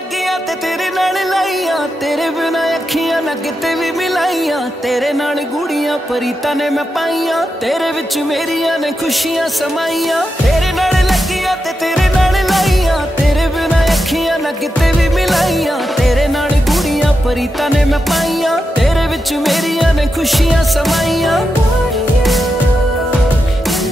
ਲੱਗੀਆਂ ਤੇ ਤੇਰੇ ਨਾਲ ਲਾਈਆਂ। ਤੇਰੇ ਬਿਨਾ ਅੱਖੀਆਂ ਨਾ ਕਿਤੇ ਵੀ ਮਿਲਾਈਆਂ। ਤੇਰੇ ਨਾਲ ਗੂੜੀਆਂ, ਪਰੀਤਾਂ ਨੇ ਮੈਂ ਪਾਈਆਂ। ਤੇਰੇ ਵਿੱਚ ਮੇਰੀਆਂ ਨੇ ਖੁਸ਼ੀਆਂ ਸਮਾਈਆਂ। ਤੇਰੇ ਨਾਲ ਲੱਗੀਆਂ ਤੇ ਤੇਰੇ ਨਾਲ ਲਾਈਆਂ। ਤੇਰੇ ਬਿਨਾ ਅੱਖੀਆਂ ਨਾ ਕਿਤੇ ਵੀ ਮਿਲਾਈਆਂ। ਤੇਰੇ ਨਾਲ ਗੂੜੀਆਂ, ਪਰੀਤਾਂ ਨੇ ਮੈਂ ਪਾਈਆਂ। ਤੇਰੇ ਵਿੱਚ ਮੇਰੀਆਂ ਨੇ ਖੁਸ਼ੀਆਂ ਸਮਾਈਆਂ।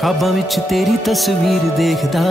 ਖਾਬਾਂ ਵਿੱਚ ਤੇਰੀ ਤਸਵੀਰ ਦੇਖਦਾ,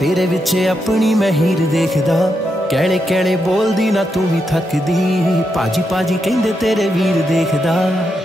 ਤੇਰੇ ਵਿੱਚ ਆਪਣੀ ਮੈਂ ਹੀਰ ਦੇਖਦਾ। ਕਹਿਣੇ ਕਹਿਣੇ ਬੋਲਦੀ, ਨਾ ਤੂੰ ਵੀ ਥੱਕਦੀ। ਪਾਜੀ ਪਾਜੀ ਕਹਿੰਦੇ ਤੇਰੇ ਵੀਰ ਦੇਖਦਾ।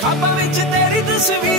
ਖਾਬਾਂ ਵਿੱਚ ਤੇਰੀ ਤਸਵੀਰ